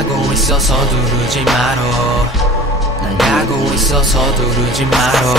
가고 있어 서두르지 마로. 난 가고 있어 서두르지 마로.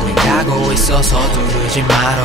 우리 가고 있어 서두르지 마로.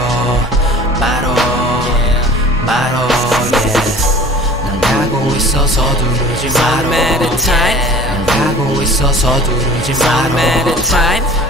마로. yeah. 난 가고 있어 서두르지 난 가고 있어 서두르지 마로.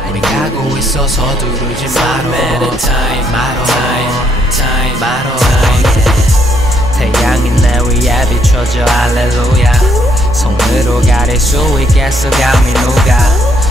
우리 가고 있어 서두르지 마로 비춰져 할렐루야. 손으로 가릴 수 있겠어 감히 누가?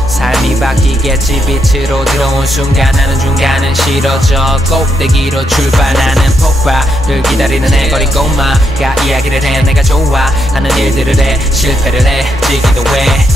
삶이 바뀌겠지. 빛으로 들어온 순간 나는 중간은 싫어져. 꼭대기로 출발하는 폭발을 기다리는 애 거리고마가 이야기를 해. 내가 좋아하는 일들을 해. 실패를 해. 지기도 해.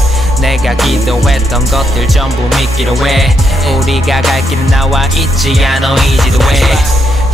내가 기도했던 것들 전부 믿기로 해. 우리가 갈 길은 나와 있지 않아. 이지도 해.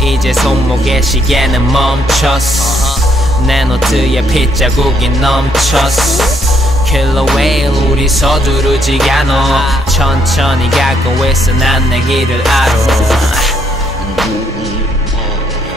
이제 손목의 시계는 멈췄어 내 노트에 핏자국이 넘쳤어 킬러웨일 우리 서두르지 않아 천천히 가고 있어 난 내 길을 알아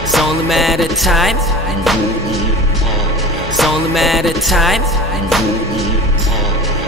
It's only a matter of time It's only a matter of time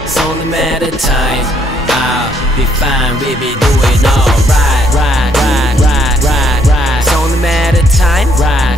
It's only a matter of time I'll be fine, we be doing alright Right, right, right, right, right It's only a matter of time Right, right,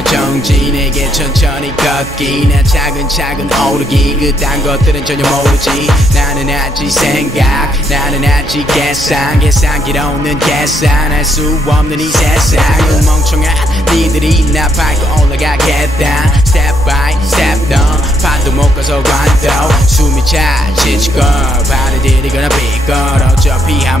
정지 내게 천천히 걷기 나 차근차근 오르기. 그딴 것들은 전혀 모르지. 나는 아직 생각 나는 아직 계산 계산기 없는 계산할 수 없는 이 세상은 멍청한 니들이 나 밟고 올라가겠다. Step by step down 반도 못 가서 관도 숨이 차 지치고 발을 디디거나 삐걸 어차피 한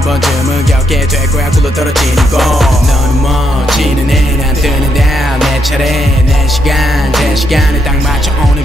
번쯤은 겪게 될 거야. 굴러 떨어지는 거 너는 멋지는 애난 뜨는 다내 차례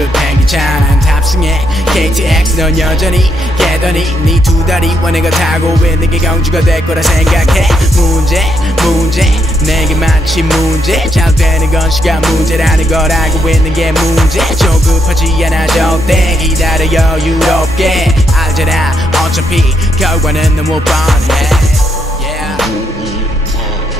오는 그난 탑승해. KTX 넌 여전히 깨더니 네두 다리와 내가 타고 있는 게 경주가 될 거라 생각해? 문제 문제 내게 마치 문제. 잘 되는 건 시간 문제라는 걸 알고 있는 게 문제. 조급하지 않아 절대 기다려. 여유롭게 알잖아. 어차피 결과는 너무 뻔해.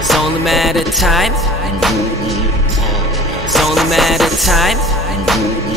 It's only matter of time. It's only matter of time.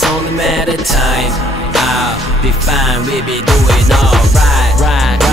It's only matter of time. I'll be fine, we be doing alright. Right, right, right,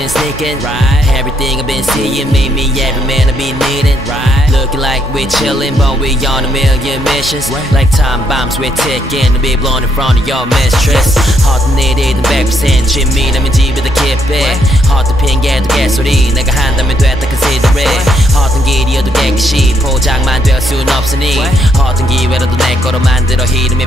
been sneaking. Right. Everything I've been seeing made me every man I be needing. Right. Looking like we chilling, but we on a million missions. Like time bombs we're ticking to be blown in front of your mistress. 어떤 일이든 100% 진미라면 집에다 기대. 어떤 핑계도 개소리 내가 한다면 됐다 consider it. 어떤 길이어도 깨끗이 포장만 될 순 없으니 어떤 기회라도 내 거로 만들어 이름에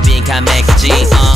빈칸 맥지. Uh.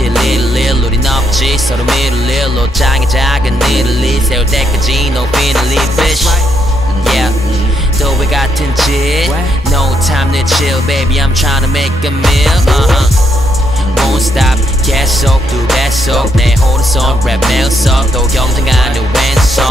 길릴 일 우린 없지 서로 미룰 일 옷장에 작은 일을 일 세울 때까지 no finally bitch yeah 또왜 같은 짓 no time to chill baby I'm trying to make a meal uh-huh won't stop 계속 두 배속 내 오른손 랩 매일석 또 경쟁하는 왼손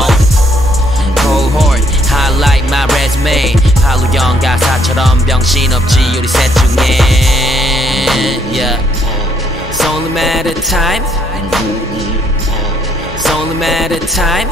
cohort highlight my resume 팔로 영가사처럼 병신없지 우리 셋 중에 yeah It's only matter of time. It's only matter of time.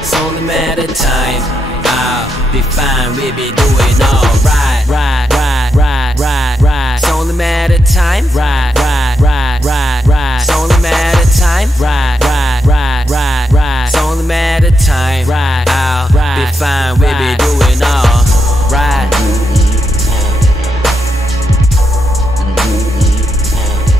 It's only matter of time. I'll be fine, we be doing alright. Right, right, right, right, right. It's only matter of time. Right, right, right, right, right. It's only matter of time. Right, right, right, right, right. It's only matter of time. Right, I'll be fine, we